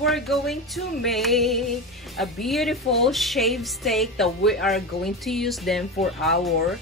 we're going to make a beautiful shaved steak that we are going to use them for our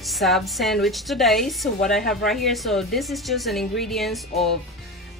sub sandwich today. So what I have right here so this is just an ingredients of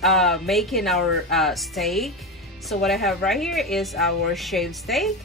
uh, making our uh, steak. So what I have right here is our shaved steak.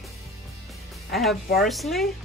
I have parsley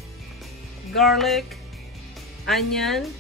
garlic onion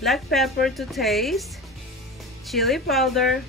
black pepper to taste chili powder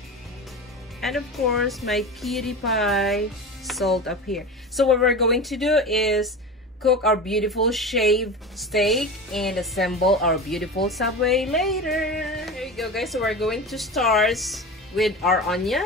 and of course my cutie pie salt up here. So what we're going to do is cook our beautiful shaved steak and assemble our beautiful subway later. There you go guys. So we're going to start with our onion.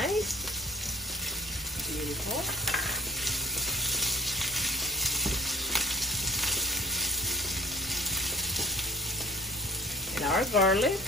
Nice. Beautiful. And our garlic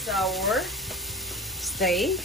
is our steak.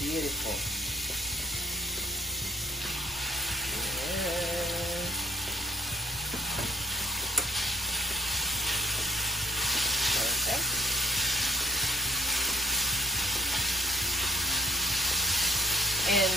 Beautiful. And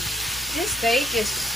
this steak is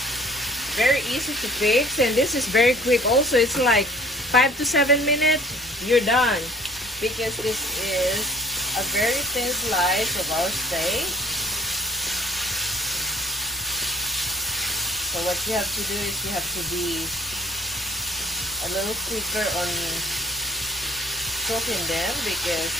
very easy to fix and this is very quick also it's like five to seven minutes, you're done. Because this is a very thin slice of our steak. So what you have to do is you have to be a little quicker on cooking them because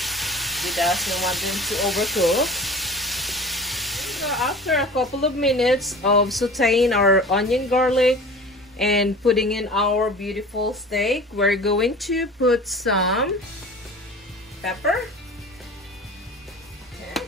we doesn't want them to overcook. So after a couple of minutes of sauteing our onion garlic, and putting in our beautiful steak. We're going to put some pepper okay.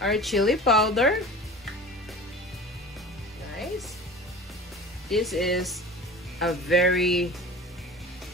our chili powder. Nice. This is a very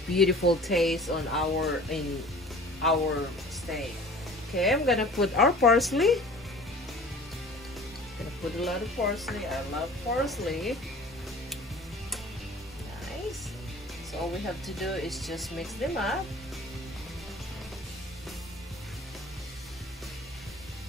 beautiful taste on our in our steak. Okay I'm gonna put our parsley. Gonna put a lot of parsley. I love parsley all we have to do is just mix them up.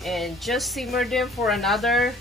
And just simmer them for another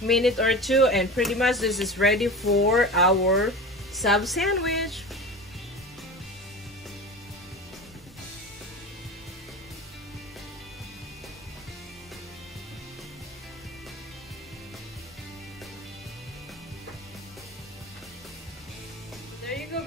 minute or two and pretty much this is ready for our sub sandwich.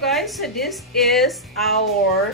Guys so this is our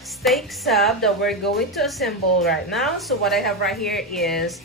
steak sub that we're going to assemble right now. So what I have right here is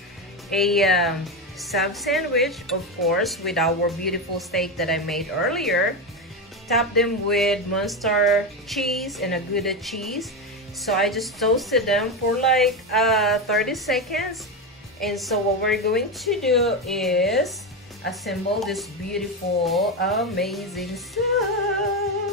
a um, sub sandwich of course with our beautiful steak that I made earlier. Top them with Munster cheese and a Gouda cheese. So I just toasted them for like uh, 30 seconds. And so what we're going to do is assemble this beautiful amazing stuff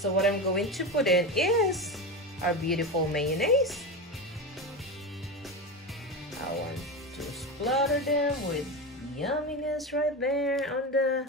so what I'm going to put in is our beautiful mayonnaise. I want to splatter them with yumminess right there on the...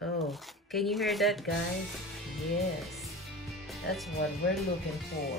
Oh, can you hear that guys? Yes, that's what we're looking for.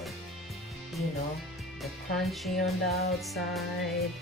You know, the crunchy on the outside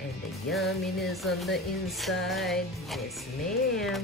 and the yumminess on the inside. Yes, ma'am.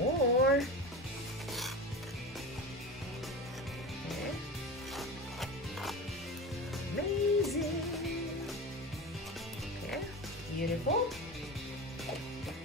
More. Amazing. Okay, beautiful.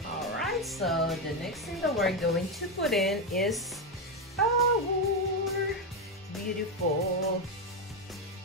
Alright, so the next thing that we're going to put in is our beautiful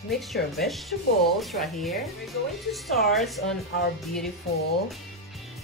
mixture of vegetables right here. We're going to start on our beautiful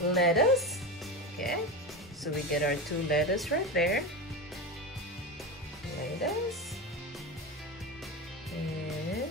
lettuce. Okay. So we get our two lettuce right there. Lettuce. And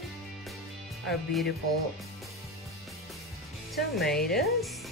our beautiful tomatoes.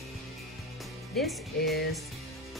This is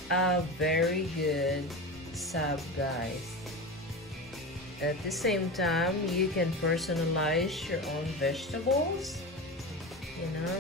a very good sub guys at the same time you can personalize your own vegetables you know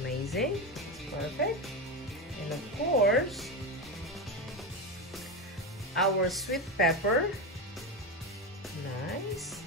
amazing it's perfect and of course our sweet pepper. Nice.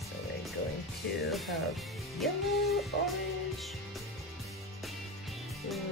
So we're going to have yellow orange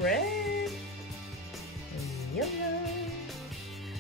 red and yellow.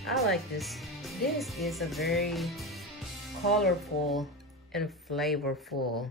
I like this. This is a very colorful and flavorful.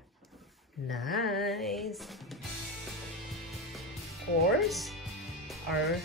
Nice. Of course our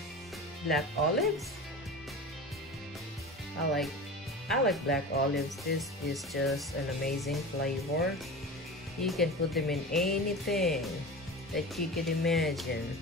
black olives. I like I like black olives. This is just an amazing flavor. You can put them in anything that you can imagine.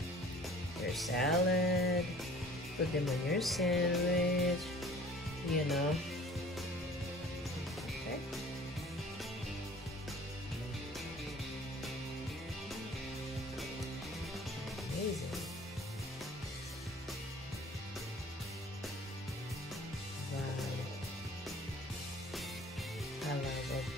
Your salad put them on your sandwich you know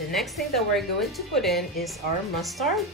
the next thing that we're going to put in is our mustard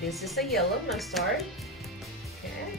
this is a yellow mustard Okay.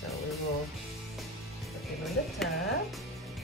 So we will put them on the top.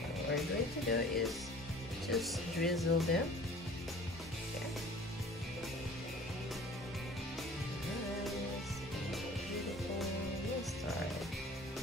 What we're going to do is just drizzle them. Okay.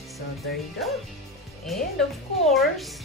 So there you go. And of course,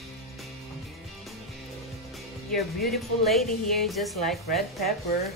your beautiful lady here just like red pepper.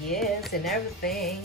Yes, and everything.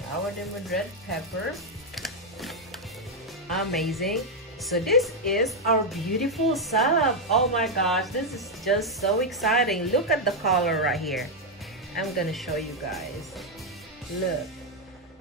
Shower them with red pepper. Amazing. So this is our beautiful sub. Oh my gosh this is just so exciting. Look at the color right here. I'm gonna show you guys. Look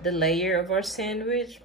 the layer of our sandwich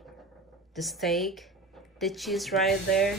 the steak the cheese right there.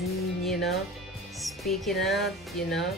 You know speaking out you know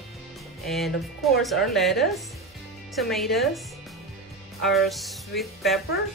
and of course our lettuce tomatoes our sweet pepper,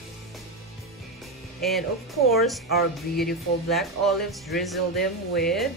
and of course our beautiful black olives, drizzle them with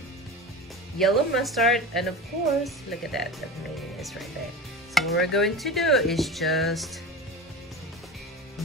yellow mustard, and of course, look at that, the mayonnaise right there. So what we're going to do is just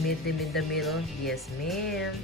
meet them in the middle. Yes, ma'am.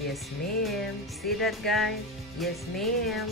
Yes, ma'am. See that, guy? Yes, ma'am.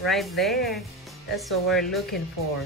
Right there. That's what we're looking for.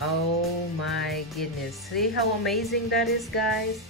Oh my goodness. See how amazing that is, guys?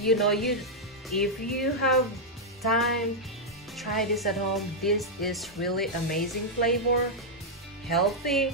You know, you if you have time, try this at home. This is really amazing flavor, healthy.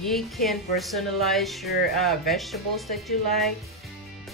You can personalize your uh, vegetables that you like.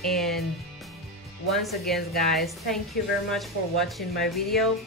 And once again, guys, thank you very much for watching my video.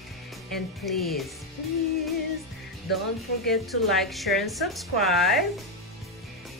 And please, please don't forget to like, share, and subscribe.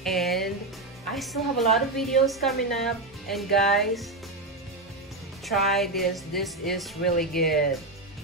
And I still have a lot of videos coming up. And guys try this. This is really good.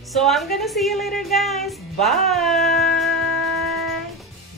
So I'm gonna see you later guys. Bye.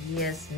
Yes